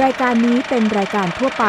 รายการนี้เป็นรายการทั่วไป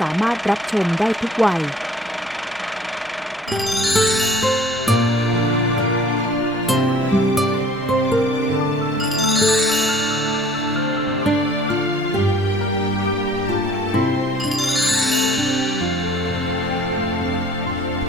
สามารถรับชมได้ทุกวัย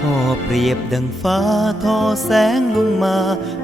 พ่อเปรียบดังฟ้าทอแสงลงมา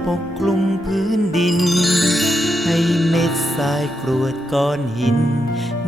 ปกคลุมพื้นดิน ให้เม็ดทรายกรวดก้อนหิน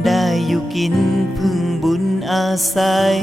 ได้อยู่กินพึ่งบุญอาศัย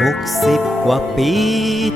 หกสิบกว่าปี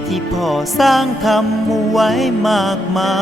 ที่พ่อสร้างทำเอาไว้มากมา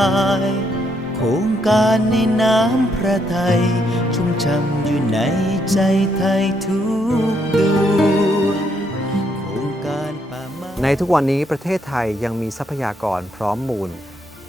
ย โครงการในน้ำพระไทย ชุ่มช่ำอยู่ในใจไทยทุกดวงโครงการป่าไม้ในทุกวันนี้ประเทศไทยยังมีทรัพยากรพร้อมมูล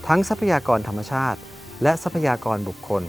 ทั้งทรัพยากรธรรมชาติ และทรัพยากรบุคคล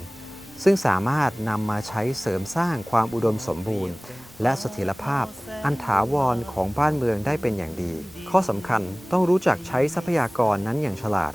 ซึ่งสามารถนำมาใช้เสริมสร้างความอุดมสมบูรณ์ และเสถียรภาพ อันถาวรของบ้านเมืองได้เป็นอย่างดี ข้อสำคัญต้องรู้จักใช้ทรัพยากรนั้นอย่างฉลาด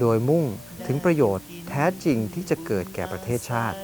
โดยมุ่งถึงประโยชน์แท้จริงที่จะเกิดแก่ประเทศชาติ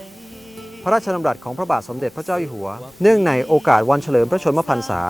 พระราชดำรัสของพระบาทสมเด็จพระเจ้าอยู่หัว เนื่องในโอกาสวันเฉลิมพระชนมพรรษา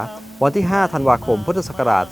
วันที่ 5 ธันวาคม พุทธศักราช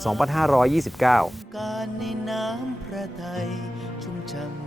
2529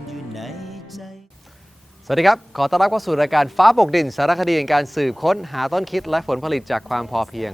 สวัสดีครับ ขอต้อนรับเข้าสู่รายการฟ้าปกดิน สารคดีแห่งการสืบค้นหาต้นคิดและผลผลิตจากความพอเพียง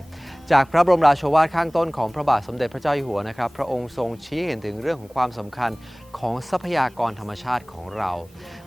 จากพระบรมราโชวาทข้างต้นของพระบาทสมเด็จพระเจ้าอยู่หัวนะครับ พระองค์ทรงชี้เห็นถึงเรื่องของความสำคัญของทรัพยากรธรรมชาติของเรา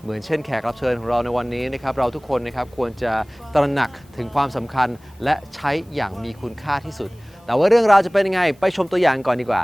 เหมือนเช่นแขกรับเชิญของเราในวันนี้นะครับ เราทุกคนนะครับควรจะตระหนักถึงความสำคัญและใช้อย่างมีคุณค่าที่สุด แต่ว่าเรื่องราวจะเป็นยังไงไปชมตัวอย่างก่อนดีกว่า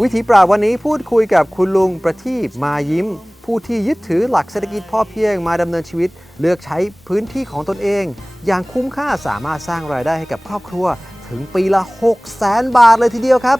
วิถีปราบวันนี้พูดคุยกับคุณลุงประทีปมายิ้ม ผู้ที่ยึดถือหลักเศรษฐกิจพอเพียงมาดำเนินชีวิต เลือกใช้พื้นที่ของตนเอง อย่างคุ้มค่าสามารถสร้างรายได้ให้กับครอบครัว ถึงปีละ6 0แสนบาทเลยทีเดียวครับ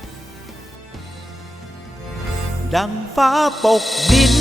ดังฟ้าปกดิน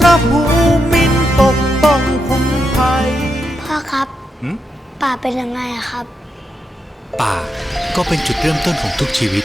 พระภูมินปกป้องคุ้มภัยพ่อครับหืม ป่าเป็นยังไงอะครับ ป่าก็เป็นจุดเริ่มต้นของทุกชีวิต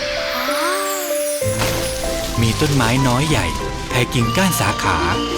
มีต้นไม้น้อยใหญ่แผ่กิ่งก้านสาขาเป็นแหล่ง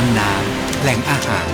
ต้นน้ำแหล่งอาหาร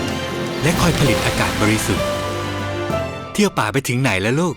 และคอยผลิตอากาศบริสุทธิ์ เที่ยวป่าไปถึงไหนแล้วลูก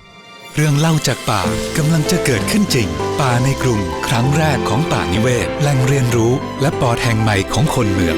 เรื่องเล่าจากป่ากำลังจะเกิดขึ้นจริง ป่าในกรุง ครั้งแรกของป่านิเวศแหล่งเรียนรู้และปอดแห่งใหม่ของคนเมือง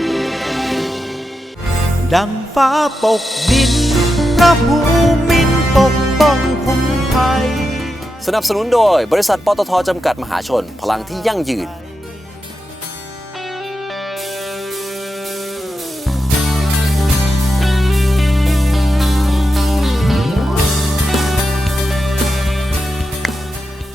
ดังฟ้าปกดินพระภูมินปกป้องคุ้มภัยสนับสนุนโดยบริษัทปตทจำกัดมหาชน พลังที่ยั่งยืน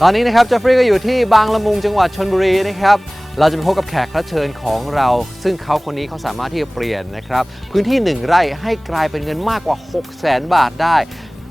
ตอนนี้นะครับเจฟฟรีย์ก็อยู่ที่บางละมุงจังหวัดชนบุรีนะครับ เราจะไปพบกับแขกรับเชิญของเรา ซึ่งเขาคนนี้เขาสามารถที่จะเปลี่ยนนะครับ พื้นที่หนึ่งไร่ให้กลายเป็นเงินมากกว่า 6 0 0 0 0 0บาทได้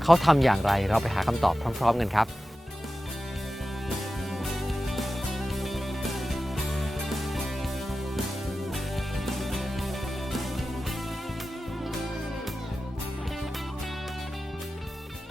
เขาทำอย่างไรเราไปหาคำตอบพร้อม ๆ กันครับ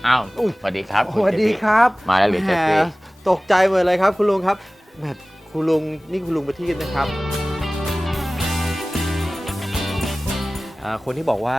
อ้าวอุ๊ยสวัสดีครับสวัสดีครับมาแล้วหรือเจฟฟี่แหม ตกใจหมดเลยครับ คุณลุงครับแหมคุณลุงนี่คุณลุงประทีปนะครับอ่าคนที่บอกว่า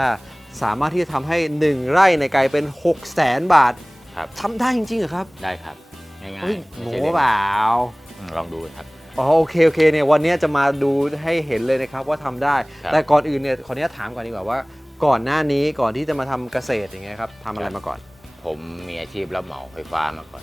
สามารถที่จะทำให้ 1 ไร่ในกลายเป็น 6 0แสนบาทครับ ทำได้จริงๆเหรอครับได้ครับ ง่ายๆเฮ้ยไม่โหใช่เรื่องเปล่า อืมลองดูครับ อ๋อโอเคโอเคเนี่ยวันนี้จะมาดูให้เห็นเลยนะครับว่าทำได้ ครับ แต่ก่อนอื่นเนี่ยขออนุญาตถามก่อนดีกว่าว่า ก่อนหน้านี้ก่อนที่จะมาทำเกษตรอย่างเงี้ยครับทำอะไรมาก่อนผมมีอาชีพรับเหมาไฟฟ้ามาก่อน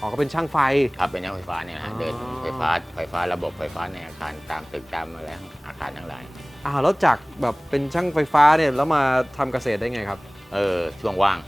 อ๋อก็เป็นช่างไฟ ครับเป็นช่างไฟฟ้าเนี่ยนะฮะอ๋อ เดินไฟฟ้าไฟฟ้าระบบไฟฟ้าในอาคารตามตึกตามอะไรอาคารทั้งหลายอ้าวแล้วจากแบบเป็นช่างไฟฟ้าเนี่ยแล้วมาทำเกษตรได้ไงครับ เออช่วงว่าง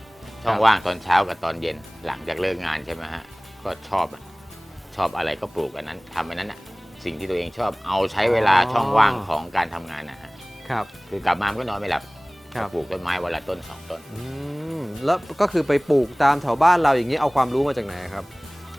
ช่วคงรับว่างตอนเช้ากับตอนเย็นหลังจากเลิกงานใช่ไหมฮะก็ชอบอะชอบอะไรก็ปลูกอันนั้นทำอันนั้นอะสิ่งที่ตัวเองชอบเอาใช้เวลาช่องว่างของการทำงานนะฮะครับ คือกลับมามันก็นอนไม่หลับครับ ปลูกต้นไม้วันละต้นสองต้น อืมแล้วก็คือไปปลูกตามแถวบ้านเราอย่างนี้เอาความรู้มาจากไหนครับ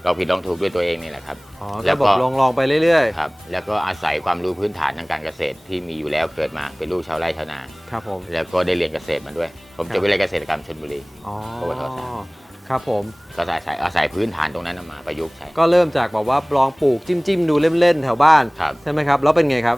เราผิดลองถูกด้วยตัวเองนี่แหละครับ อ๋อแล้ก็วก็บอกลองลองไปเรื่อยครับ แล้วก็อาศัยความรู้พื้นฐานทางการเกษตรที่มีอยู่แล้วเกิดมาเป็นลูกชาวไร่ชาวนา ๆ ครับผม แล้วก็ได้เรียนเกษตรมาด้วย ผมครัจะบ วิทยาลัยเกษตรกรรมชลบุรี อ๋อ ปวทสาม ครับผม ก็อาศัยอาศัยพื้นฐานตรงนั้นมาประยุกต์ใช้ ก็เริ่มจากแบบว่าลองปลูกจิ้มจิ้มๆดูเล่นๆแถวบ้าน ครับ ใช่ไหมครับ แล้วเป็นไงครับ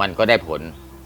มันก็ได้ผล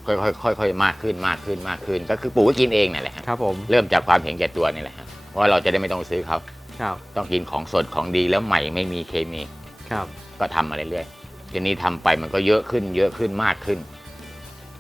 ค่อยๆค่อยๆมากขึ้นมากขึ้นมากขึ้น ก็คือปลูกไว้กินเองนั่นแหละฮะครับผม เริ่มจากความเห็นแก่ตัวนี่แหละฮะเพราะว่าเราจะได้ไม่ต้องซื้อเขา ครับต้องกินของสดของดีแล้วใหม่ไม่มีเคมี ครับก็ทำมาเรื่อยๆทีนี้ทำไปมันก็เยอะขึ้น เยอะขึ้นมากขึ้น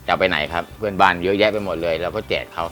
จะเอาไปไหนครับ เพื่อนบ้านเยอะแยะไปหมดเลยเราก็แจกเขา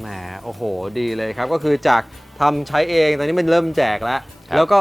แหมโอ้โห ดีเลยครับ ก็คือจากทำใช้เองตอนนี้มันเริ่มแจกแล้ว ครับ แล้วก็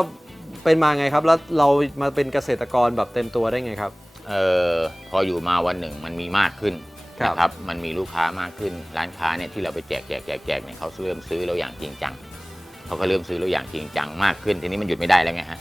เป็นมาไงครับ แล้วเรามาเป็นเกษตรกรแบบเต็มตัวได้ไงครับ เออพออยู่มาวันหนึ่งมันมีมากขึ้นครับ นะครับ มันมีลูกค้ามากขึ้น ร้านค้าเนี่ยที่เราไปแจกแจกแจกแจกเนี่ยเขาเริ่มซื้อเราอย่างจริงจัง เขาก็เริ่มซื้อเราอย่างจริงจังมากขึ้น ทีนี้มันหยุดไม่ได้แล้วไงฮะ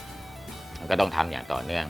มันก็ต้องทำอย่างต่อเนื่อง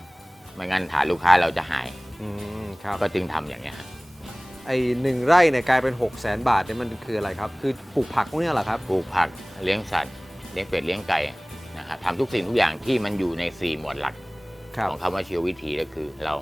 ไม่งั้นฐานลูกค้าเราจะหายอืมครับก็จึงทำอย่างเงี้ยฮะไอหนึ่งไร่เนี่ยกลายเป็น 6 0 0 0 0 0 บาทเนี่ยมันคืออะไรครับ คือปลูกผักพวกเนี้ยเหรอครับ ปลูกผักเลี้ยงสัตว์เลี้ยงเป็ดเลี้ยงไก่นะครับทำทุกสิ่งทุกอย่างที่มันอยู่ในสี่หมวดหลัก ครับของคำว่าชีววิถีก็คือเรา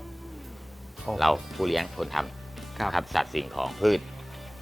โอ้ เราผู้เลี้ยงคนทำครับครับสัตว์สิ่งของพืชแ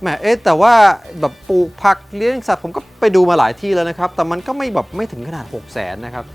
หมเอ๊ะแต่ว่าแบบปลูกผักเลี้ยงสัตว์ผมก็ไปดูมาหลายที่แล้วนะครับ แต่มันก็ไม่แบบไม่ถึงขนาด 6 0 0 0 0นนะครับ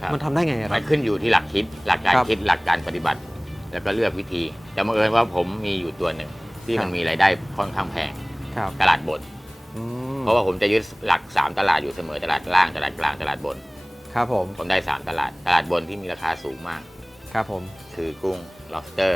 ครับมันทำได้ไงคมัรับนขึ้นอยู่ที่หลักคิดหลักการครับคิดหลักการปฏิบัติ แล้วก็เลือกวิธี แต่บังเอิญว่าผมมีอยู่ตัวหนึ่งที่ครับมันมีรายได้ค่อนข้างแพงครับตลาดบน อืมเพราะว่าผมจะยึดหลัก 3 ตลาดอยู่เสมอตลาดล่างตลาดกลางตลาดบน ครับผมผมได้ 3 ตลาด ตลาดบนที่มีราคาสูงมาก ครับผมคือกุ้ง lobster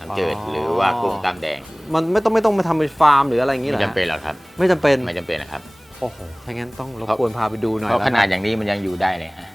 น้ำจืดอ๋อ หรือว่ากุ้งตามแดงมันไม่ต้องไม่ต้องมาทำเป็นฟาร์มหรืออะไรอย่างนี้เหรไม่อจำเป็นหรอกครับ ไม่จำเป็นไม่จำเป็นนะครับ โอ้โหถ้างั้นต้องรบเพราะกวนพาไปดูหน่อยเพราะแล้วขนาดคอรับย่างนี้มันยังอยู่ได้เลยฮะ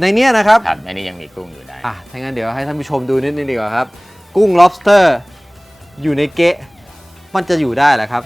ในเนี้ยนะครับ ครับในนี้ยังมีกุ้งอยู่ได้ อะถ้างั้นเดี๋ยวให้ท่านผู้ชมดูนิดนึงดีกว่าครับ กุ้ง lobster อยู่ในเกะ มันจะอยู่ได้เหรอครับ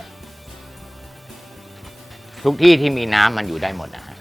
ทุกที่ที่มีน้ำมันอยู่ได้หมดนะฮะ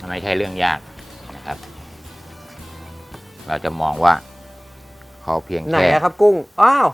มันไม่ใช่เรื่องยากนะครับ เราจะมองว่า เขาเพียงไหนแค่อะครับกุ้ง อ้าว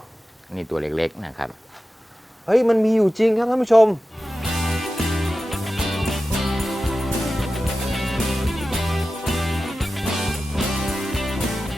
นี่ตัวเล็กๆนะครับ เฮ้ย มันมีอยู่จริงครับท่านผู้ชม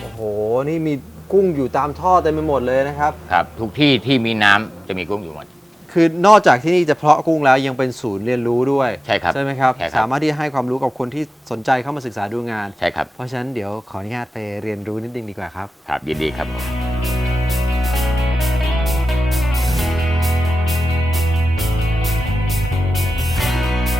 โอ้โห นี่มีกุ้งอยู่ตามท่อเต็มไปหมดเลยนะครับ ครับ ทุกที่ที่มีน้ำจะมีกุ้งอยู่หมด คือนอกจากที่นี่จะเพาะกุ้งแล้วยังเป็นศูนย์เรียนรู้ด้วยใช่ครับใช่ไหมครับ ใช่ครับ สามารถที่จะให้ความรู้กับคนที่สนใจเข้ามาศึกษาดูงาน ใช่ครับ เพราะฉะนั้นเดี๋ยวขออนุญาตไปเรียนรู้นิดนึงดีกว่าครับ ครับยินดีครับ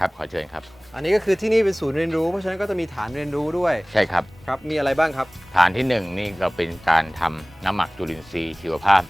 ครับขอเชิญครับ อันนี้ก็คือที่นี่เป็นศูนย์เรียนรู้เพราะฉะนั้นก็จะมีฐานเรียนรู้ด้วยใช่ครับ ครับ มีอะไรบ้างครับ ฐานที่หนึ่งนี่ก็เป็นการทำน้ำหมักจุลินทรีย์ชีวภาพ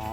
อ๋อ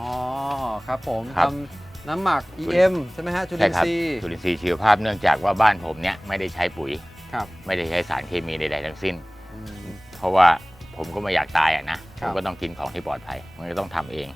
ครับผมครับทำน้ำหมัก EM ใช่ไหมฮะจุลิใช่นครับทรีย์จุลินทรีย์ชีวภาพเนื่องจากว่าบ้านผมเนี่ยไม่ได้ใช้ปุ๋ย ครับไม่ได้ใช้สารเคมีใดๆทั้งสิ้น อืม เพราะว่าผมก็ไม่อยากตายอะนะคผรับ มก็ต้องกินของที่ปลอดภัย มันก็ต้องทำเอง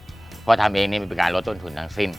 เพราะทำเองนี่มันเป็นการลดต้นทุนทั้งสิ้น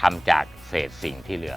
ทำจากเศษสิ่งที่เหลือ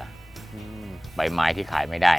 อืมใบไม้ที่ขายไม่ได้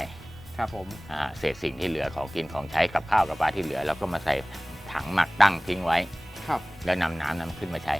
ครับผมอ่าเศษสิ่งที่เหลือของกินของใช้กับข้าวกับปลาที่เหลือ แล้วก็มาใส่ถังหมักตั้งทิ้งไว้ ครับแล้วนำน้ำนั้นขึ้นมาใช้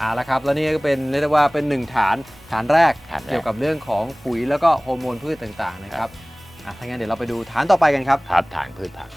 เอาละครับแล้วนี่ก็เป็นเรียกได้ว่าเป็นหนึ่งฐานฐานแรกฐานแรก เกี่ยวกับเรื่องของปุ๋ยแล้วก็ฮอร์โมนพืชต่างๆนะครับอะถ้างั้นเดี๋ยวเราไปดูฐานต่อไปกันครับ ครับฐานพืชผัก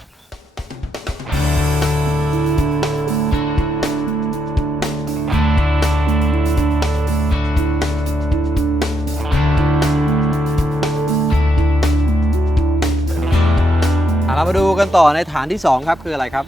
อะเรามาดูกันต่อในฐานที่ 2 ครับ คืออะไรครับ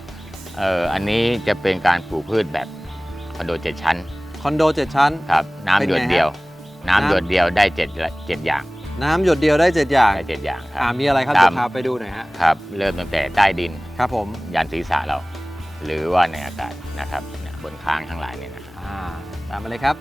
เอ่ออันนี้จะเป็นการปลูกพืชแบบคอนโดเจ็ดชั้นค อนโด 7 ชั้น ครับน้ำเป็นหยไงดฮะเดียวน้ำน้ำหยดเดียวได้เจ็ดเจ็ดอย่าง น้ำหยดเดียวได้ 7 อย่างได้เจ็ดอย่างครัอ่าบมีอะไรครับตามเดี๋ยวพาไปดูหน่อยฮะครับเริ่มตั้งแต่ใต้ดินครับผมยันศีรษะเรา หรือว่าในอากาศนะครับเนี่ยบนค้างทั้งหลายเนี่ยนะครับอ่าตามมาเลยครับ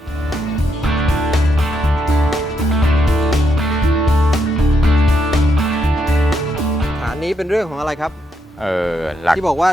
ฐานนี้เป็นเรื่องของอะไรครับ เออหลักที่บอกว่า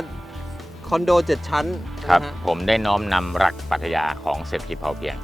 คอนโด 7 ชั้นครับ นะฮะผมได้น้อมนำหลักปรัชญาของเศรษฐกิจพอเพียง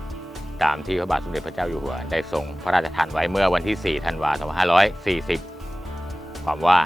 ตามที่พระบาทสมเด็จพระเจ้าอยู่หัว ได้ทรงพระราชทานไว้เมื่อวันที่ 4 ธันวาคม 2540 ความว่า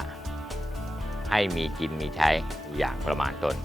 ให้มีกินมีใช้อย่างประมาณตน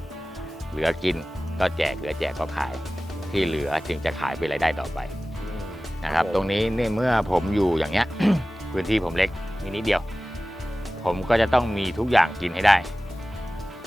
เหลือกินก็แจกเหลือแจกก็ขาย ที่เหลือจึงจะขายเป็นรายได้ต่อไป นะครับครับผม ตรงนี้เนี่ยเมื่อผมอยู่อย่างเงี้ย พื้นที่ผมเล็กมีนิดเดียว ผมก็จะต้องมีทุกอย่างกินให้ได้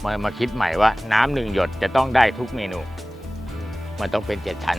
มามาคิดใหม่ว่าน้ำหนึ่งหยดจะต้องได้ทุกเมนู มันต้องเป็นเจ็ดชั้น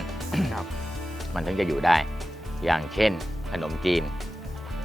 ครับ มันถึงจะอยู่ได้ อย่างเช่นขนมจีน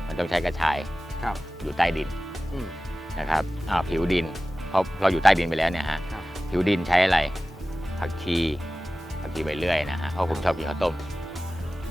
มันต้องใช้กระชายครับอยู่ใต้ดินอืมนะครับอ่าผิวดินเพราะเราอยู่ใต้ดินไปแล้วเนี่ยฮะครับ ผิวดินใช้อะไรผักชีผักชีใบเลื่อยนะฮะเพราะผมชอบกินข้าวต้ม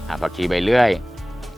อ่าผักชีใบเลื่อย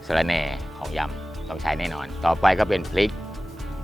สะระแหน่ของยำต้องใช้แน่นอน ต่อไปก็เป็นพริก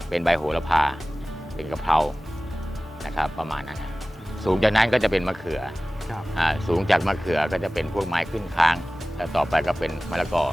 เป็นใบโหระพา เป็นกะเพรา นะครับประมาณนั้น สูงจากนั้นก็จะเป็นมะเขือครับ อ่าสูงจากมะเขือก็จะเป็นพวกไม้ขึ้นค้างแล้วต่อไปก็เป็นมะละกอ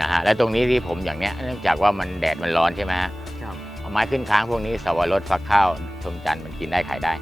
นะฮะและตรงนี้ที่ผมอย่างเนี้ยเนื่องจากว่ามันแดดมันร้อนใช่ไหมฮะครับ เอาไม้ขึ้นค้างพวกนี้สวรสฟักข้าวชมจันทร์มันกินได้ขายได้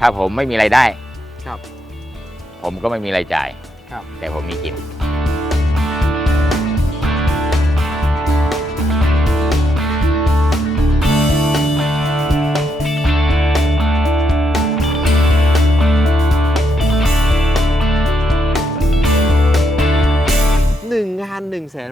ถ้าผมไม่มีไรายได้ ครับ ผมก็ไม่มีรายจ่าย ครับ แต่ผมมีกินหนึ่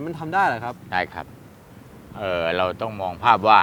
มันทำได้เหรอครับ ได้ครับ เออเราต้องมองภาพว่า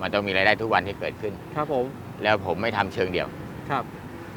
มันต้องมีรายได้ทุกวันที่เกิดขึ้น ครับผม แล้วผมไม่ทำเชิงเดียว ครับ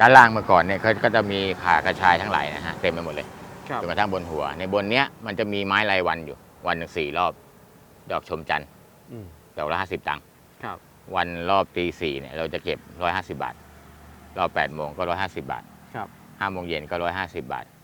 ด้านล่างเมื่อก่อนเนี่ยเขาก็จะมีขากระชายทั้งหลายนะฮะเต็มไปหมดเลยครับ จนกระทั่งบนหัว ในบนเนี้ยมันจะมีไม้รายวันอยู่ วันหนึ่งสี่รอบ ดอกชมจันทร์อืม ดอกละห้าสิบตังค์ครับ วันรอบตีสี่เนี่ยเราจะเก็บร้อยห้าสิบาท รอบแปดโมงก็ร้อยห้าสิบาทครับ ห้าโมงเย็นก็ร้อยห้าสิบาทอ๋อ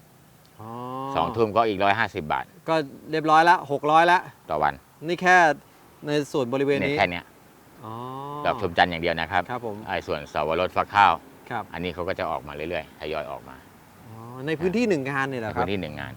สองทุ่มก็อีกร้อยห้าสิบาท ก็เรียบร้อยแล้วหกร้อยแล้วต่อวัน นี่แค่ในส่วนบริเวณเนี่ยนี้แค่เนี้ยอ๋อดอกชมจันทร์อย่างเดียวนะครับครับผมไอ้ส่วนสวรสฟักข้าวครับ อันนี้เขาก็จะออกมาเรื่อยๆทยอยออกมาอ๋อในพื้นที่หนึ่งงานเนี่ยเหรอคพื้รับนที่หนึ่งงาน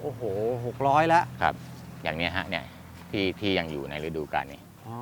โอ้โหหกร้อยแล้วครับ อย่างเนี้ยฮะเนี่ยที่ที่ยังอยู่ในฤดูกาลนี้อ๋อ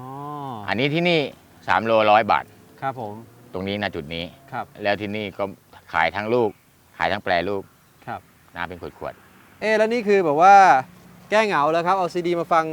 อันนี้ที่นี่3โลร้อยบาทครับผม ตรงนี้นะจุดนี้ครับ แล้วที่นี่ก็ขายทั้งลูก ขายทั้งแปรรูปครับ น้ำเป็นขวดเอ๊ะแล้วนี่คือแบบว่าแก้เหงาแล้วครับเอาซีดีมาฟัง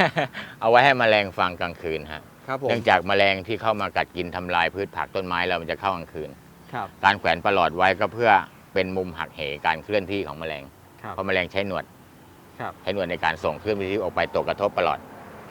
ๆ เอาไว้ให้แมลงฟังกลางคืนฮะครับผมเนื่องจากแมลงที่เข้ามากัดกินทำลายพืชผักต้นไม้เรามันจะเข้ากลางคืน ครับ การแขวนประหลอดไว้ก็เพื่อเป็นมุมหักเหการเคลื่อนที่ของแมลง ครับ เพราะแมลงใช้หนวดครับ ใช้หนวดในการส่งคลื่นวิทยุออกไปตกกระทบประหลอด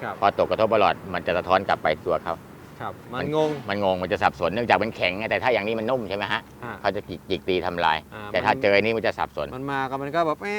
ครับ พอตกกระทบประหลอดมันจะสะท้อนกลับไปตัวเขา ครับ มันงง มันงงมันจะสับสนเนื่องจากมันแข็งไงแต่ถ้าอย่างนี้มันนุ่มใช่ไหมฮะอ่า เขาจะจิกตีทำลาย อ่าแต่ถ้ามัน เจออันนี้มันจะสับสนมันมากับมันก็แบบเอ๊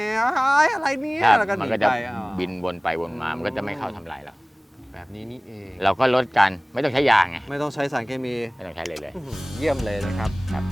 ะอะไรเนี่ยครับแล้วก็หมันนีก็จะไปอ่าบินวนไปวนมาอืมมันก็จะไม่เข้าทำลายเราแบบนี้นี่เอง เราก็ลดกันไม่ต้องใช้ยาไงไม่ต้องใช้สารเคมีไม่ต้องใช้เลยเลย อื้อหือเยี่ยมเลยนะครับครับ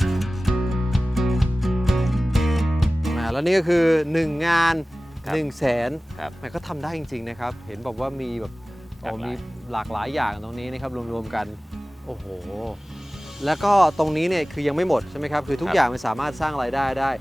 อ่าแล้วนี่ก็คือ 1 งานครับ1 0 0 0 0แสนครับมันก็ทำได้จริง ๆ นะครับ เห็นบอกว่ามีแบบ โอ้หลากหลายมีหลากหลายอย่างตรงนี้นะครับรวมๆกัน โอ้โห แล้วก็ตรงนี้เนี่ยคือยังไม่หมดใช่ไหมครับ คือทุกอย่างมันสามารถสร้างรายได้ได้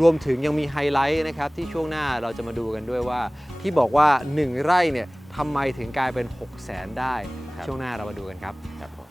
รวมถึงยังมีไฮไลท์นะครับที่ช่วงหน้าเราจะมาดูกันด้วยว่า ที่บอกว่า 1 ไร่เนี่ยทำไมถึงกลายเป็น 6 0 0แสนได้ครับช่วงหน้าเรามาดูกันครับ ครับผม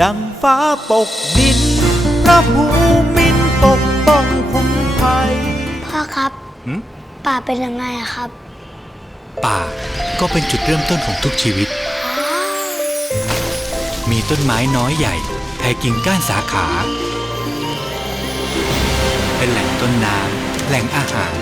ดังฟ้าปกดิน พระภูมินปกป้องคุ้มภัยพ่อครับ หืม ป่าเป็นยังไงอะครับ ป่าก็เป็นจุดเริ่มต้นของทุกชีวิต มีต้นไม้น้อยใหญ่แผ่กิ่งก้านสาขา เป็นแหล่งต้นน้ำแหล่งอาหาร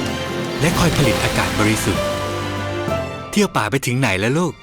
และคอยผลิตอากาศบริสุทธิ์ เที่ยวป่าไปถึงไหนแล้วลูก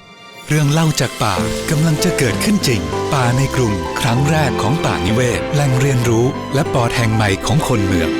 เรื่องเล่าจากป่ากำลังจะเกิดขึ้นจริง ป่าในกรุง ครั้งแรกของป่านิเวศ แหล่งเรียนรู้และปอดแห่งใหม่ของคนเมือง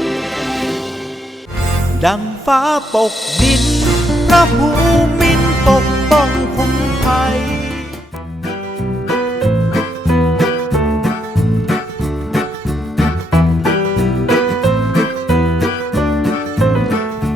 ดังฟ้าปกดิน พระภูมินปกป้องคุ้มภัย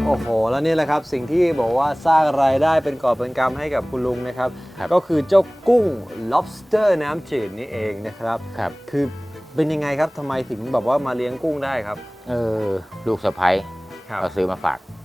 โอ้โห แล้วนี่แหละครับ สิ่งที่บอกว่าสร้างรายได้เป็นกอบเป็นกำให้กับคุณลุงนะครับ ครับ ก็คือเจ้ากุ้ง lobster น้ำจืดนี่เองนะครับ ครับ คือเป็นยังไงครับทำไมถึงแบบว่ามาเลี้ยงกุ้งได้ครับ เออ ลูกสะพ้ยครับเขาซื้อมาฝากไ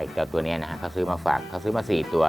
อ้เจ้าตัวเนี้ยนะฮะเขาซื้อมาฝากเขาซื้อมาสี่ตัว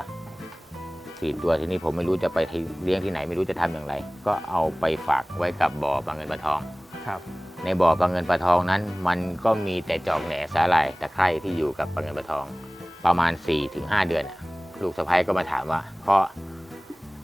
สี่ตัวทีนี้ผมไม่รู้จะไปที่เลี้ยงที่ไหนไม่รู้จะทำอย่างไร ก็เอาไปฝากไว้กับบ่อปลาเงินปลาทองครับ ในบ่อปลาเงินปลาทองนั้น มันก็มีแต่จอกแหน่สาหร่ายตะไคร่ที่อยู่กับปลาเงินปลาทอง ประมาณ4ี่ถึงหเดือนน่ะลูกสะพ้ยก็มาถามว่าพ่อ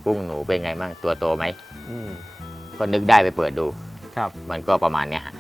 กุ้งหนูเป็นไงบ้างตัวโตไหมอืมก็นึกได้ไปเปิดดู ครับ มันก็ประมาณเนี้ยฮะ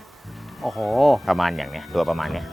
โอ้โห ประมาณอย่างเนี้ยตัวประมาณเนี้ย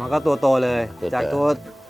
มันก็ตัวโตเลยจากตัว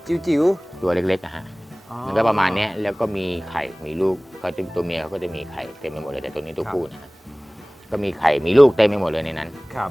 จิ๋วตัวเล็กๆนะฮะ ๆอ๋อมันก็ประมาณเนี้ยแล้วก็มีไข่มีลูกเขาจะตัวเมียเขาก็จะมีไข่เต็มไปหมดเลยแต่ตัวนี้ตัวผู้นะฮะก็มีไข่มีลูกเต็มไปหมดเลยในนั้น ครับ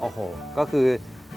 โอ้โหก็คือ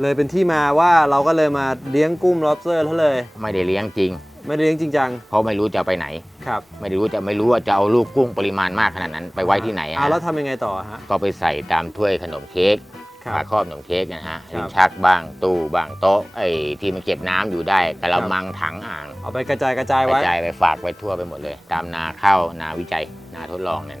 เลยเป็นที่มาว่าเราก็เลยมาเลี้ยงกุ้ง lobster แล้วเลย ไม่ได้เลี้ยงจริง ไม่ได้เลี้ยงจริงจังเพราะไม่รู้จะเอาไปไหน ครับไม่รู้จะไม่รู้ว่าจะเอาลูกกุ้งปริมาณมากขนาดนั้นไปไว้ที่ไหนอ่าฮะแล้วทำยังไงต่อฮะก็ไปใส่ตามถ้วยขนมเค้ก ครับฝาครอบขนมเค้กนะฮะครับลิ้นชักบ้างตู้บ้างโต๊ะไอ้ที่มันเก็บน้ำอยู่ได้กระมังถังอ่างเอาไปกระจายกระจายกไว้ ระจายไปฝากไว้ทั่วไปหมดเลย ตามนาข้าวนาวิจัยนาทดลองเนี่ย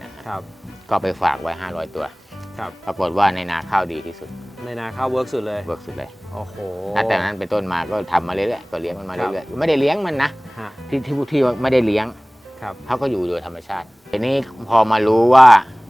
นะฮะครับ ก็ไปฝากไว้ 500 ตัว ครับ ปรากฏว่าในนาข้าวดีที่สุดในนาข้าวเวิร์กสุดเลย เวิร์กสุดเลย โอ้โหตั้งแต่นั้นเป็นต้นมาก็ทำมาเรื่อยๆก็เลี้ยงมันมาครับเรื่อยๆไม่ได้เลี้ยงมันนะ ฮะที่ที่ที่ไม่ได้เลี้ยง ครับ เขาก็อยู่โดยธรรมชาติทีนี้พอมารู้ว่า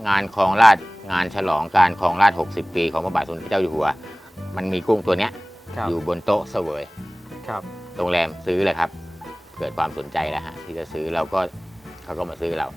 งานคลองราช งานฉลองการคลองราช60 ปีของพระบาทสมเด็จพระเจ้าอยู่หัว มันมีกุ้งตัวเนี้ยครับอยู่บนโต๊ะเสวยครับโรงแรมซื้อเลยครับ เกิดความสนใจแล้วฮะที่จะซื้อเราก็เขาก็มาซื้อเรา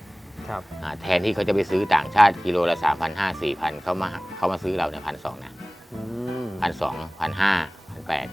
ครับอ่าแทนที่เขาจะไปซื้อต่างชาติกิโลละ3 5 0 0 4 0 0เขามาเขามาซื้อเราเนี่ยพันสองนะอืมพันสองพันห้าพันแปด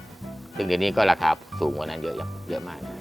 ซึ่งเดี๋ยวนี้ก็ราคาสูงกว่านั้นเยอะเยอะมากนะ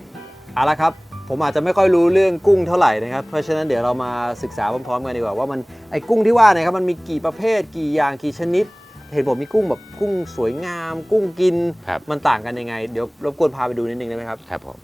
เอาละครับ ผมอาจจะไม่ค่อยรู้เรื่องกุ้งเท่าไหร่นะครับ เพราะฉะนั้นเดี๋ยวเรามาศึกษาพร้อมๆกันดีกว่าว่ามันไอ้กุ้งที่ว่าเนี่ยครับมันมีกี่ประเภทกี่อย่างกี่ชนิด เห็นบอกมีกุ้งแบบกุ้งสวยงาม กุ้งกินครับ มันต่างกันยังไง เดี๋ยวรบกวนพาไปดูนิดนึงได้ไหมครับ ครับผม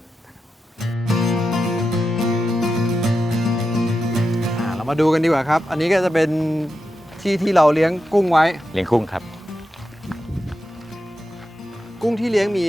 อ่าเรามาดูกันดีกว่าครับ อันนี้ก็จะเป็นที่ที่เราเลี้ยงกุ้งไว้ เลี้ยงกุ้งครับ กุ้งที่เลี้ยงมี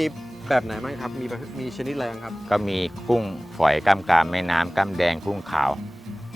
แบบไหนบ้างครับ มีประเภทมีชนิดอะไรบ้างครับ ก็มีกุ้งฝอยกล้ามกรามแม่น้ำกล้ามแดงกุ้งขาว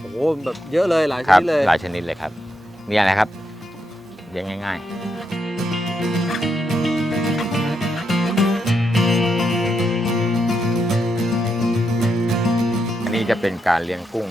โอ้โหแบบเยอะเลยหลายชครันิดเลย หลายชนิดเลยครับนี่อะไรครับเลี้ยงง่าย ๆ อันนี้จะเป็นการเลี้ยงกุ้ง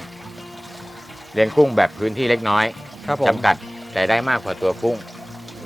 เลี้ยงกุ้งแบบพื้นที่เล็กน้อยครับผมจำกัดแต่ได้มากกว่าตัวกุ้ง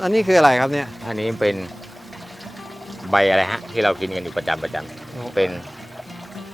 อันนี้คืออะไรครับเนี่ย อันนี้เป็น ใบอะไรฮะ ที่เรากินกันอยู่ประจำประจำเป็น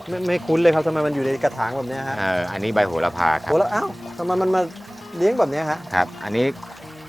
ไม่ไม่คุ้นเลยครับทำไมมันอยู่ในกระถางแบบเนี้ยฮะเอ่ออันนี้ใบโหระพาครับโอ้แล้วอ้าวทำไมมันมาเลี้ยงแบบเนี้ยฮะ ครับ อันนี้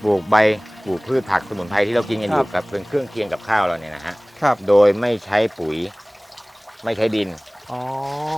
ปลูกใบปลูกพืชผักสมุนไพรที่เรากินกันอครัยู่บกับเป็นเครื่องเคียงกับข้าวเราเนี่ยนะฮะครับโดยไม่ใช้ปุ๋ย ไม่ใช้ดิน อ๋อ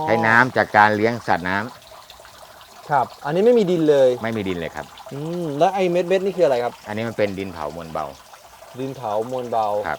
ใช้น้ำจากการเลี้ยงสัตว์น้ำครับ อันนี้ไม่มีดินเลยไม่มีดินเลยครับ อืมแล้วไอ้เม็ดเม็ดนี่คืออะไรครับ อันนี้มันเป็นดินเผามวลเบา ดินเผามวลเบาครับ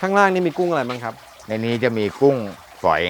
ข้างล่างนี่มีกุ้งอะไรบ้างครับ ในนี้จะมีกุ้งฝอย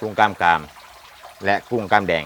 กุ้งกล้ามกราม และกุ้งกล้ามแดง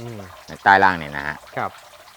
อืมในใต้ล่างเนี่ยนะฮะ ครับ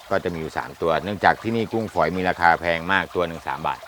ก็จะมีอยู่ 3 ตัว เนื่องจากที่นี่กุ้งฝอยมีราคาแพงมากตัวหนึ่งสามบาท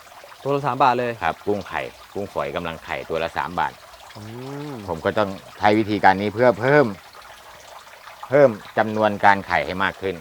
ตัวละสามบาทเลยครับ กุ้งไข่ กุ้งฝอยกำลังไข่ตัวละ 3 บาท อืมผมก็ต้องใช้วิธีการนี้เพื่อเพิ่ม เพิ่มจำนวนการไข่ให้มากขึ้น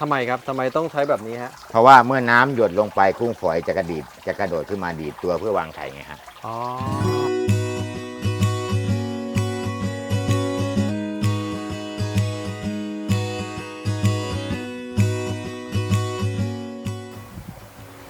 ทำไมครับทำไมต้องใช้แบบนี้ฮะเพราะว่าเมื่อน้ำหยดลงไปกุ้งฝอยจะกระดีดจะกระโดดขึ้นมาดีดตัวเพื่อวางไข่ไงฮะ อ๋อ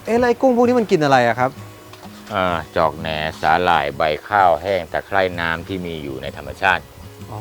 เอ๊ะแล้วไอ้กุ้งพวกนี้มันกินอะไรอะครับ เอ่อจอกแหนสาหร่ายใบข้าวแห้งตะไคร่น้ำที่มีอยู่ในธรรมชาติ อ๋อ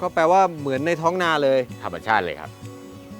ก็แปลว่าเหมือนในท้องนาเลย ธรรมชาติเลยครับ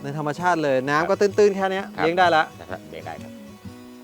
ในธรรมชาติเลยน้ำก็ตื้นๆแค่เนี้ยครับ เลี้ยงได้ละเลี้ยงได้ครับ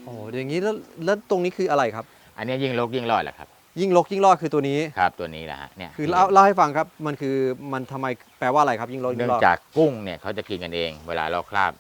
โอ้โหอย่างนี้แล้วแล้วตรงนี้คืออะไรครับ อันนี้ยิ่งลกยิ่งรอดแหละครับ ยิ่งลกยิ่งรอดคือตัวนี้ ครับตัวนี้แหละฮะเนี่ยคือเล่าเล่าให้ฟังครับมันคือมันทำไมแปลว่าอะไรครับยิ่งลกยิ่เนื่องงรอดจากกุ้งเนี่ยเขาจะกินกันเอง เวลาลอกคราบ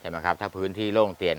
ใช่ไหมครับ ถ้าพื้นที่โล่งเตียน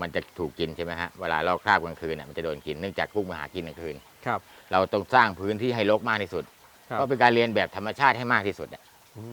มันจะถูกกินใช่ไหมฮะเวลาลอกคราบกลางคืนเนี่ยมันจะโดนกินเนื่องจากกุ้งมาหากินกลางคืน ครับ เราต้องสร้างพื้นที่ให้รกมากที่สุด ครับ ก็เป็นการเรียนแบบธรรมชาติให้มากที่สุดอะอื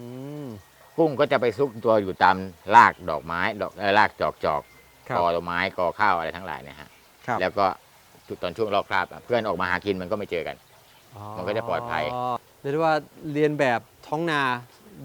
ม กุ้งก็จะไปซุกตัวอยู่ตามรากดอกไม้ดอกเอ่อรากจอกจอกครับ กอต้นไม้กอข้าวอะไรทั้งหลายเนี่ยฮะครับแล้วก็ตอนช่วงลอกคราบอะเพื่อนออกมาหากินมันก็ไม่เจอกัน มันก็จะปลอดภัย เรียกได้ว่าเรียนแบบท้องนา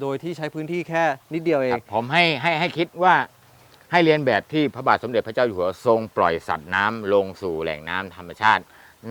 โดยที่ใช้พื้นที่แค่นิดเดียวเอคง รับผมให้ให้ให้คิดว่าให้เรียนแบบที่พระบาทสมเด็จพระเจ้าอยู่หัวทรงปล่อยสัตว์น้ำลงสู่แหล่งน้ำธรรมชาติ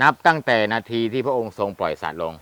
นับตั้งแต่นาทีที่พระองค์ทรงปล่อยสัตว์ลง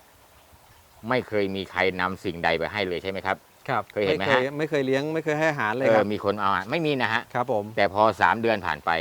ไม่เคยมีใครนำสิ่งใดไปให้เลยใช่ไหมครับ ครับเคยเห็นไหมไม่ฮะเคยไม่เคยเลี้ยงไม่เคยให้อาหารเลยเอคอรับมีคนเอาอะไม่มีนะฮะ ครับผมแต่พอสามเดือนผ่านไป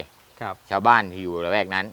ครับชาวบ้านที่อยู่ละแวกนั้น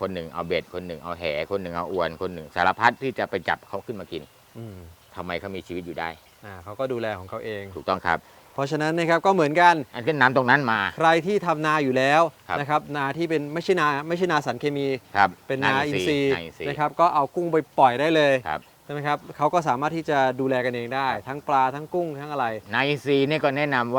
คนหนึ่งเอาเบ็ดคนหนึ่งเอาแหคนหนึ่งเอาอวน คนหนึ่งสารพัดที่จะไปจับเขาขึ้นมากินอืมทำไมเขามีชีวิตอยู่ได้ อ่าเขาก็ดูแลของเขาเอง ถูกต้องครับ เพราะฉะนั้นนะครับก็เหมือนกัน อันก็น้ำตรงนั้นมา ใครที่ทำนาอยู่แล้วครับ นะครับนาที่เป็นไม่ใช่นาไม่ใช่นาสันเคมี ครับเป็นนาอินทรีย์นาอินทรีย์นะครับก็เอากุ้งไปปล่อยได้เลย ครับใช่ไหมครับเขาก็สามารถที่จะดูแลกันเองได้ ทั้งปลาทั้งกุ้งทั้งอะไร นายอินทรีย์เนี่ยก็แนะนำ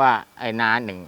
ว่าไอ้นาหนึ่ง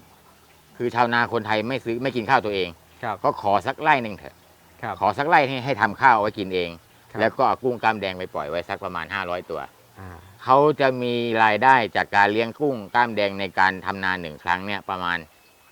คือชาวนาคนไทยไม่ซื้อไม่กินข้าวตัวเองครับก็ขอสักไร่หนึ่งเถอะครับขอสักไร่ให้ให้ทำข้าวเอาไว้กินเอง ครับ แล้วก็เอากุ้งกล้ามแดงไปปล่อยไว้สักประมาณ 500 ตัว อ่าเขาจะมีรายได้จากการเลี้ยงกุ้งกล้ามแดงในการทำนาหนึ่งครั้งเนี่ยประมาณ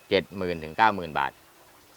70,000ถึง90,000 บาท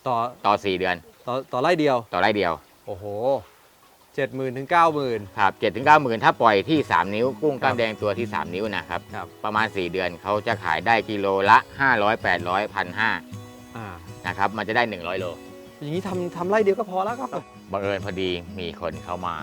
ต่อต่อ 4 เดือน ต่อต่อไร่เดียวต่อไร่เดียว โอ้โห เจ็ดหมื่นถึงเก้าหมื่นครับ7ถึง90,000ถ้าปล่อยที่ 3 นิ้วกุ้งกล้ามแดงตัวที่ 3 นิ้วนะครับ ครับ ประมาณ 4 เดือนเขาจะขายได้กิโลละ 500 800 1,500อ่านะครับมันจะได้ 100 โลอย่างนี้ทำทำไร่เดียวก็พอแล้วครับ บังเอิญพอดีมีคนเข้ามา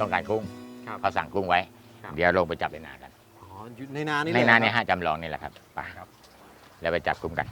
ต้องการกุ้งครับเขาสั่งกุ้งไว้ ครับ เดี๋ยวลงไปจับในนากัน อ๋ออยู่ในนานี่ในลนาหรอเนี่ยครับฮะจำลองนี่แหละครับไปครับ แล้วไปจับกุ้งกัน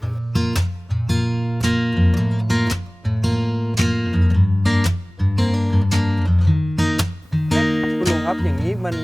มัน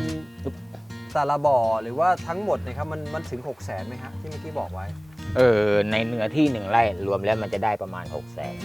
แต่ละบ่อหรือว่าทั้งหมดเนะครับมันมันถึง6กแสนไหมฮะที่เมื่อกี้บอกไว้ เออในเนื้อที่หนึ่งไร่รวมแล้วมันจะได้ประมาณ6กแสน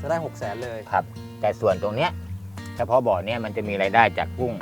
จะได้6กแสนเลย ครับ แต่ส่วนตรงเนี้ยเฉพาะบ่อเนี้ยมันจะมีรายได้จากกุ้ง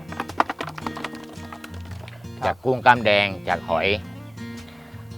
จากกุ้งกล้ามแดงจากหอย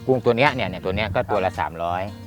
กุ้งตัวเนี้ยเนี่ยเนี่ยตัวเนี้ยก็ตัวละ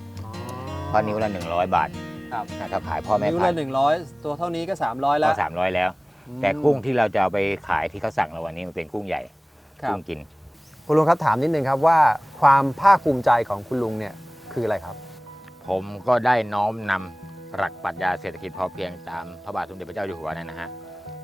300เพราะนิ้วละ 100 บาทครับ นะครับขายพ่อแม่นิ้วพัละนหนึ่งร้อยตัวเท่านี้ก็ 300 แล้วก็สามร้อยแล้ว แต่กุ้งที่เราจะเอาไปขายที่เขาสั่งเราวันนี้มันเป็นกุ้งใหญ่ครับ กุ้งกิน คุณลุงครับถามนิดนึงครับว่าความภาคภูมิใจของคุณลุงเนี่ยคืออะไรครับ ผมก็ได้น้อมนำหลักปรัชญาเศรษฐกิจพอเพียงตามพระบาทสมเด็จพระเจ้าอยู่หัวนั่นนะฮะ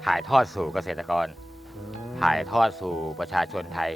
ถ่ายทอดสู่เกษตรกร ถ่ายทอดสู่ประชาชนไทย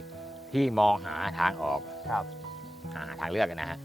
ที่มองหาทางออกครับ หาทางเลือกนะฮะ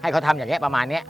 ให้เขาทำอย่างเงี้ยประมาณเนี้ย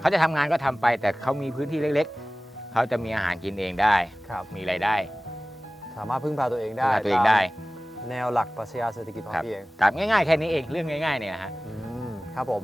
เขาจะทำงานก็ทำไปแต่เขามีพื้นที่เล็กๆ เขาจะมีอาหารกินเองได้ ครับ มีรายได้สามารถพึ่งพาตัวเองได้ดูแลตัวเองได้ตามแนวหลักปรัชญาเศรษฐกิจพอครับเพียงกับง่ายๆแค่นี้เองเรื่องง่ายๆเนี่ยนะฮะอืมครับผม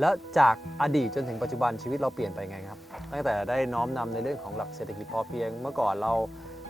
แล้วจากอดีตจนถึงปัจจุบันชีวิตเราเปลี่ยนไปไงครับ ตั้งแต่ได้น้อมนำในเรื่องของหลักเศรษฐกิจพอเพียง เมื่อก่อนเรา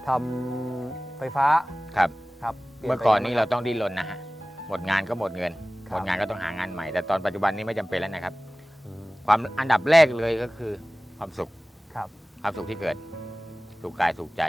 ทำไฟฟ้าครับครับปลี่ยเมื่อไปก่อนยังไงนี้เราต้องดิ้นรนนะฮะหมดงานก็หมดเงินครับหมดงานก็ต้องหางานใหม่ แต่ตอนปัจจุบันนี้ไม่จำเป็นแล้วนะครับอืมความอันดับแรกเลยก็คือความสุขครับ ความสุขที่เกิดสุขกายสุขใจ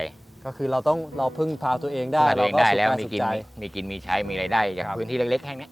ก็คือเราต้องเราพึ่งพาตัวเองได้พึ่งพาตัวเองได้แล้วเรามีสุขกินใจมีมีกินมีใช้มีรายได้จากครับพื้นที่เล็กๆแค่เนี้ย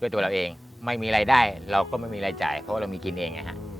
ด้วยตัวเราเองไม่มีรายได้ เราก็ไม่มีรายจ่าย เพราะว่าเรามีกินเองไงฮะอืม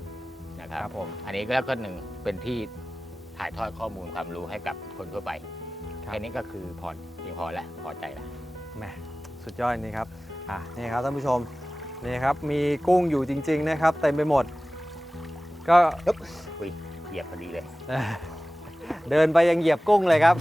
นะครับครับผมอันนี้ก็แล้วก็หนึ่งเป็นที่ถ่ายทอดข้อมูลความรู้ให้กับคนทั่วไปแค่นี้ก็คือพอเพียงพอแล้วพอใจแล้วแหมสุดยอดนี่ครับอะนี่ครับท่านผู้ชมนี่ครับมีกุ้งอยู่จริง ๆ นะครับเต็มไปหมด ก็ เหยียบพอดีเลย เดินไปยังเหยียบกุ้งเลยครับ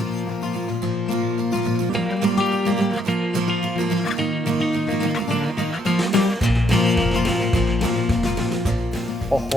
โอ้โห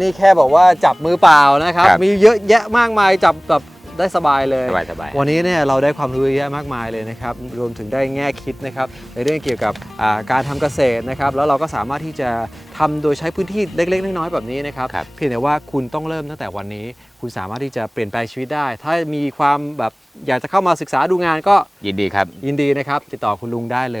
นี่แค่บอกว่าจับมือเปล่านะครับ ครับ มีเยอะแยะมากมายจับแบบ ได้สบายเลย สบายสบายวันนี้เนี่ยเราได้ความรู้เยอะแยะมากมายเลยนะครับรวมถึงได้แง่คิดนะครับในเรื่องเกี่ยวกับอ่าการทำเกษตรนะครับแล้วเราก็สามารถที่จะทำโดยใช้พื้นที่เล็กๆน้อยๆแบบนี้นะครับครับเพียงแต่ว่าคุณต้องเริ่มตั้งแต่วันนี้ คุณสามารถที่จะเปลี่ยนแปลงชีวิตได้ ถ้ามีความแบบอยากจะเข้ามาศึกษาดูงานก็ยินดีครับ ยินดีนะครับ ติดต่อคุณลุงได้เล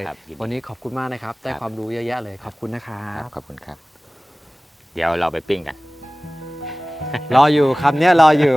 ยครับยินดีวันนี้ขอบคุณมากนะครับ ได้ครับความรู้เยอะแยะเลยขอบคุณนะครับขอบคุณครับ เดี๋ยวเราไปปิ้งกัน รออยู่คำเนี้ยรออยู่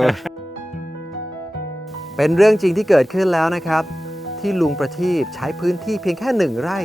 เป็นเรื่องจริงที่เกิดขึ้นแล้วนะครับ ที่ลุงประทีปใช้พื้นที่เพียงแค่หนึ่งไร่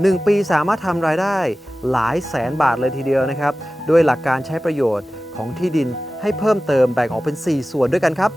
หนึ่งปีสามารถทำรายได้หลายแสนบาทเลยทีเดียวนะครับ ด้วยหลักการใช้ประโยชน์ของที่ดินให้เพิ่มเติมแบ่งออกเป็น 4 ส่วนด้วยกันครับ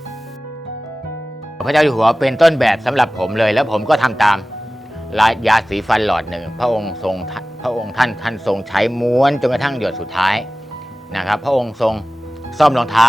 พระเจ้าอยู่หัวเป็นต้นแบบสำหรับผมเลย แล้วผมก็ทำตามลายยาสีฟันหลอดหนึ่งพระองค์ทรงพระองค์ท่านท่านทรงใช้ม้วนจนกระทั่งหยดสุดท้ายนะครับ พระองค์ทรงซ่อมรองเท้า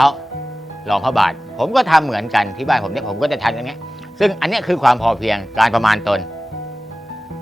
รองพระบาท ผมก็ทำเหมือนกันที่บ้านผมเนี่ยผมก็จะทำอย่างเนี้ยซึ่งอันเนี้ยคือความพอเพียงการประมาณตน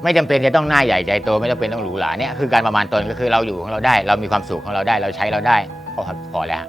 ไม่จำเป็นจะต้องหน้าใหญ่ใจโตไม่จำเป็นต้องหรูหราเนี่ยคือการประมาณตนก็คือเราอยู่ของเราได้ เรามีความสุขของเราได้เราใช้เราได้ก็พอแล้วฮะ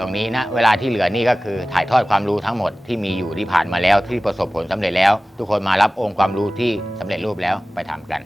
ตรงนี้นะเวลาที่เหลือนี่ก็คือถ่ายทอดความรู้ทั้งหมดที่มีอยู่ที่ผ่านมาแล้วที่ประสบผลสำเร็จแล้ว ทุกคนมารับองค์ความรู้ที่สำเร็จรูปแล้วไปทำกัน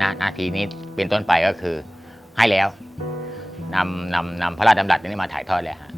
นะนาทีนี้เป็นต้นไปก็คือให้แล้วนำนำนำพระราชดำรัสนี้มาถ่ายทอดเลยฮะ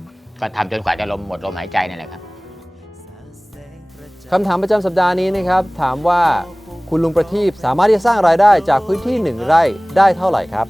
ก็ทำจนกว่าจะลมหมดลมหายใจนั่นแหละครับคำถามประจำสัปดาห์นี้นะครับ ถามว่าคุณลุงประทีปสามารถที่จะสร้างรายได้จากพื้นที่ 1 ไร่ได้เท่าไหร่ครับ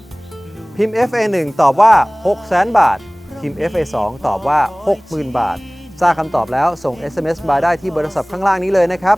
พิมพ์ FA 1 ตอบว่า6 0 0 0 0 0 บาท พิมพ์ FA 2 ตอบว่า 60,000 บาท ทราบคำตอบแล้วส่ง SMS มาได้ที่เบอร์โทรศัพท์ข้างล่างนี้เลยนะครับ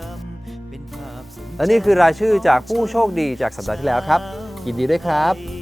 และนี่คือรายชื่อจากผู้โชคดีจากสัปดาห์ที่แล้วครับยินดีด้วยครับ